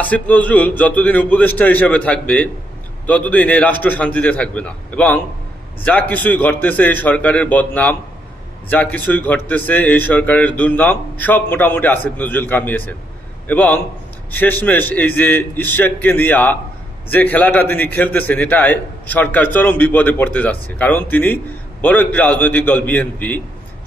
আসিফ নজরুল যতদিন উপদেষ্টা হিসেবে থাকবে, ততদিন এই রাষ্ট্র শান্তিতে থাকবে না। এবং যা কিছুই ঘটতেছে এই সরকারের বদনাম, যা কিছুই ঘটতেছে এই সরকারের দুর্নাম, সব মোটামুটি আসিফ নজরুল কামিয়েছেন। এবং শেষমেশ এই যে ইশাককে নিয়ে যে খেলাটা তিনি খেলতেছেন, এটাই সরকার চরম বিপদে পড়তে যাচ্ছে। কারণ তিনি বড় একটি রাজনৈতিক দল, বিএনপি।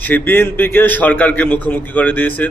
সেই বিএনপিকে সরকারকে মুখোমুখি করে দিয়েছেন,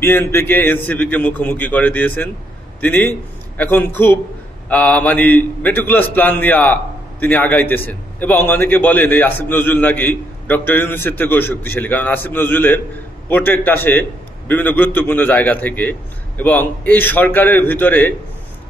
বিএনপিকে, এনসিপিকে মুখোমুখি করে দিয়েছেন। তিনি এখন খুব মানে মেটিকুলাস প্ল্যান নিয়ে তিনি আগাইতেছেন। এবং অনেকে বলেন এই আসিফ নজরুল নাকি ডক্টর ইউনুসের থেকেও শক্তিশালী। কারণ আসিফ নজরুলের প্রোটেক্ট আসে বিভিন্ন গুরুত্বপূর্ণ জায়গা থেকে। এবং এই সরকারের ভিতরে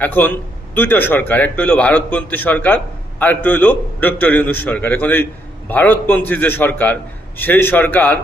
এখন দুইটা সরকার, একটা হলো ভারতপন্থী সরকার আর একটা হলো ডক্টর ইউনুস সরকার। এখন এই ভারতপন্থী যে সরকার, সেই সরকার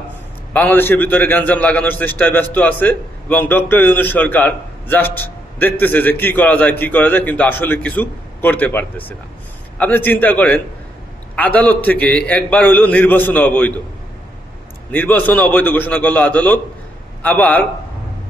বাংলাদেশের ভিতরে গ্যাঞ্জাম লাগানোর চেষ্টায় ব্যস্ত আছে। এবং ডক্টর ইউনুস সরকার জাস্ট দেখতেছে যে কি করা যায়, কি করা যায়, কিন্তু আসলে কিছু করতে পারতেছে না। আপনি চিন্তা করেন, আদালত থেকে একবার হইল নির্বাচন অবৈধ। নির্বাচন অবৈধ ঘোষণা করল আদালত, আবার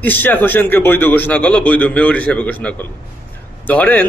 ইশাক হোসেনকে বৈধ ঘোষণা করল, বৈধ মেয়র হিসেবে ঘোষণা করল। ধরেন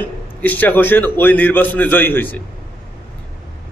ইশাক হোসেন ওই নির্বাচনে জয়ী হয়েছে।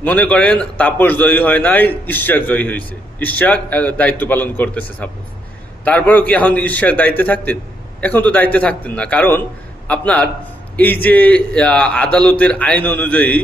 মনে করেন, তাপস জয়ী হয় নাই ইশাক জয়ী হয়েছে। ইশাক দায়িত্ব পালন করতেছে, সাপোজ। তারপরেও কি এখন ইশাক দায়িত্বে থাকতেন? এখন তো দায়িত্বে থাকতেন না। কারণ আপনার এই যে আদালতের আইন অনুযায়ী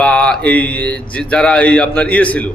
বা এই যারা এই আপনার ইয়ে ছিল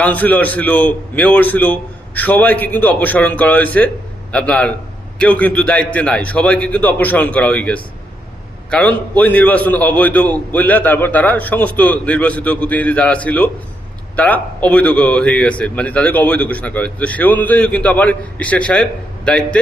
কাউন্সিলর ছিল, মেয়র ছিল, সবাইকে কিন্তু অপসারণ করা হয়েছে। আপনার কেউ কিন্তু দায়িত্বে নাই, সবাইকে কিন্তু অপসারণ করা হয়ে গেছে। কারণ ওই নির্বাচন অবৈধ বললে তারপর তারা সমস্ত নির্বাচিত প্রতিনিধি যারা ছিল তারা অবৈধ হয়ে গেছে মানে তাদেরকে অবৈধ ঘোষণা করে। তো সে অনুযায়ী কিন্তু আবার ইশাক সাহেব দায়িত্বে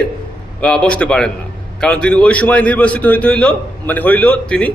বসতে পারেন না। কারণ তিনি ওই সময় নির্বাচিত হইতে হইল মানে হইল তিনি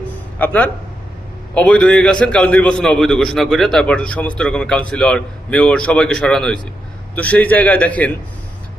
আপনার অবৈধ হয়ে গেছেন, কারণ নির্বাচন অবৈধ ঘোষণা করে তারপর সমস্ত রকমের কাউন্সিলর, মেয়র সবাইকে সরানো হয়েছে। তো সেই জায়গায় দেখেন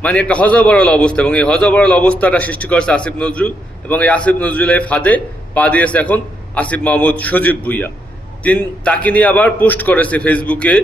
মানে একটা হজবরল অবস্থা, এবং এই হজবরল অবস্থাটা সৃষ্টি করেছে আসিফ নজরুল, এবং এই আসিফ নজরুলের ফাঁদে পা দিয়েছে এখন আসিফ মাহমুদ সজীব ভুইয়া। তিনি তাকে নিয়ে আবার পোস্ট করেছে ফেসবুকে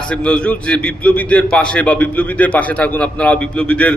আসিফ নজরুল যে বিপ্লবীদের পাশে বা বিপ্লবীদের পাশে থাকুন, আপনারা বিপ্লবীদের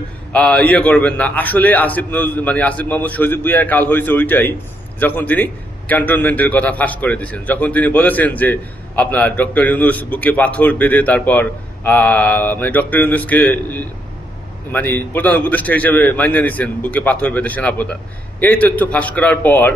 ইয়ে করবেন না। আসলে আসিফ নজরুল মানে আসিফ মাহমুদ সজীব ভুইয়ার কাল হয়েছে ওইটাই, যখন তিনি ক্যান্টনমেন্টের কথা ফাঁস করে দিয়েছেন। যখন তিনি বলেছেন যে, আপনার ডক্টর ইউনুস বুকে পাথর বেঁধে তারপর মানে ডক্টর ইউনুসকে মানে প্রধান উপদেষ্টা হিসেবে মান্য নিয়েছেন, বুকে পাথর বেঁধে সেনাপ্রধান। এই তথ্য ফাঁস করার পর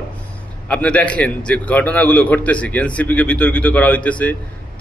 আপনি দেখেন যে ঘটনাগুলো ঘটতেছে কি? এনসিপিকে বিতর্কিত করা হইতেছে,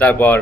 তারপর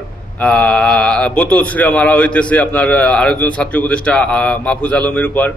বোতল ছুঁড়ে মারা হইতেছে আপনার আরেকজন ছাত্র উপদেষ্টা মাহফুজ আলমের উপর।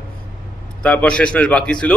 তারপর শেষমেশ বাকি ছিল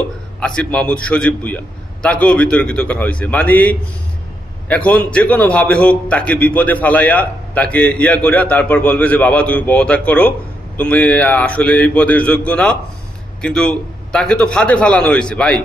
আসিফ মাহমুদ সজীব ভুইয়া। তাকেও বিতর্কিত করা হয়েছে মানে এখন যে কোনো ভাবে হোক, তাকে বিপদে ফালাইয়া, তাকে ইয়া করিয়া, তারপর বলবে যে, বাবা, তুমি পদত্যাগ করো। তুমি আসলে এই পদের যোগ্য না। কিন্তু তাকে তো ফাঁদে ফালানো হয়েছে ভাই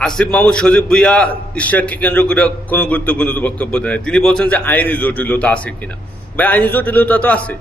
আসিফ মাহমুদ সজীব ভুইয়া ঈশ্বরকে কেন্দ্র করে কোনো গুরুত্বপূর্ণ বক্তব্য দেয় তিনি বলছেন যে আইনি জটিলতা আছে কিনা। ভাই আইনি জটিলতা তো আছে।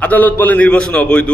আদালত বলে নির্বাচন অবৈধ।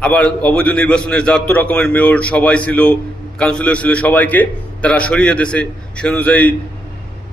আবার অবৈধ নির্বাচনের যত রকমের মেয়র সবাই ছিল কাউন্সিলর ছিল সবাইকে তারা সরিয়ে দিয়েছে। সে অনুযায়ী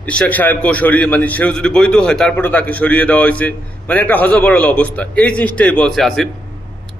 ইশাক সাহেবকেও সরিয়ে মানে সেও যদি বৈধ হয় তারপরেও তাকে সরিয়ে দেওয়া হয়েছে। মানে একটা হজবরল অবস্থা। এই জিনিসটাই বলছে আসিফ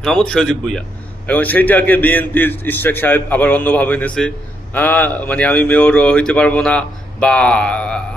মাহমুদ সজীব ভুইয়া। এবং সেইটাকে বিএনপির ইশাক সাহেব আবার অন্যভাবে আহ, মানে আমি মেয়র হইতে পারব না, বা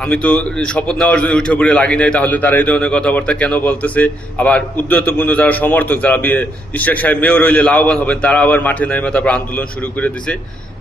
আমি তো শপথ নেওয়ার জন্য উঠে পড়ে লাগি নাই, তাহলে তারা এই ধরনের কথাবার্তা কেন বলতেছে? আবার উদ্যতপূর্ণ যারা সমর্থক, যারা বিয়ে ইশাক সাহেব মেয়র হইলে লাভবান হবেন, তারা আবার মাঠে নেমে তারপর আন্দোলন শুরু করে দিছে।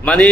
মানে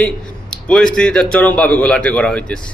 পরিস্থিতিটা চরমভাবে ঘোলাটে করা হইতেছে।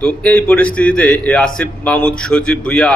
তো এই পরিস্থিতিতে এই আসিফ মাহমুদ সজীব ভুইয়া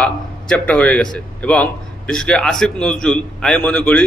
চ্যাপ্টা হয়ে গেছে, এবং বিশেষ করে আসিফ নজরুল, আমি মনে করি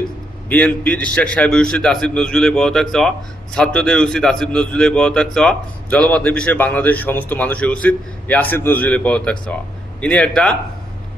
বিএনপির ইশাক সাহেবের উচিত আসিফ নজরুলের পদত্যাগ চাওয়া ছাত্রদের উচিত আসিফ নজরুলের পদত্যাগ চাওয়া জলমত নির্বিশেষে বাংলাদেশের সমস্ত মানুষের উচিত এই আসিফ নজরুলের পদত্যাগ চাওয়া ইনি একটা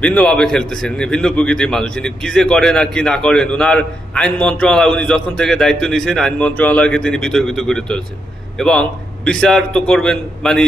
ভিন্নভাবে খেলতেছেন, ইনি ভিন্ন প্রকৃতির মানুষ। ইনি কি যে করেন আর কি না করেন ওনার আইন মন্ত্রণালয়, উনি যখন থেকে দায়িত্ব নিয়েছেন আইন মন্ত্রণালয়কে তিনি বিতর্কিত করে তুলেছেন। এবং বিচার তো করবেন মানে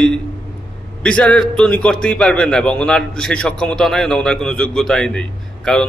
বিচারের তো উনি করতেই পারবেন না, এবং ওনার সেই সক্ষমতা নাই, না ওনার কোনো যোগ্যতাই নেই। কারণ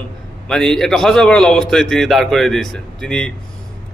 মানে একটা হজবরল অবস্থায় তিনি দাঁড় করে দিয়েছেন। তিনি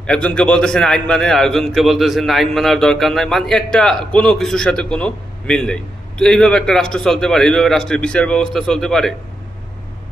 একজনকে বলতেছেন আইন মানে আরেকজনকে বলতেছেন আইন মানার দরকার নাই। মানে একটা কোনো কিছুর সাথে কোনো মিল নেই। তো এইভাবে একটা রাষ্ট্র চলতে পারে এইভাবে রাষ্ট্রের বিচার ব্যবস্থা চলতে পারে?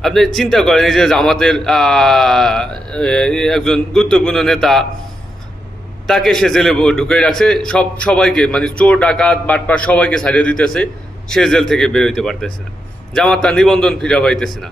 আপনি চিন্তা করেন এই যে আহ, একজন গুরুত্বপূর্ণ নেতা তাকে সে জেলে ঢুকিয়ে রাখছে। সব সবাইকে মানে চোর ডাকাত বাটপার সবাইকে ছাড়িয়ে দিতেছে। সে জেল থেকে বেরোইতে পারতেছে না। জামাত তার নিবন্ধন ফিরা পাইতেছে না।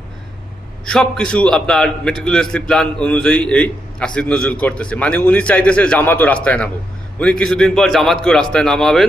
সব কিছু আপনার মেটিকুলাসলি প্ল্যান অনুযায়ী এই আসিদ নজরুল করতেছে। মানে উনি চাইতেছে জামাতও রাস্তায় নামো উনি কিছুদিন পর জামাতকেও রাস্তায় নামাবেন,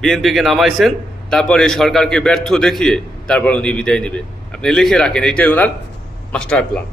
বিএনপিকে নামাইছেন, তারপর এই সরকারকে ব্যর্থ দেখিয়ে তারপর উনি বিদায় নেবেন। আপনি লিখে রাখেন, এইটাই ওনার মাস্টার প্ল্যান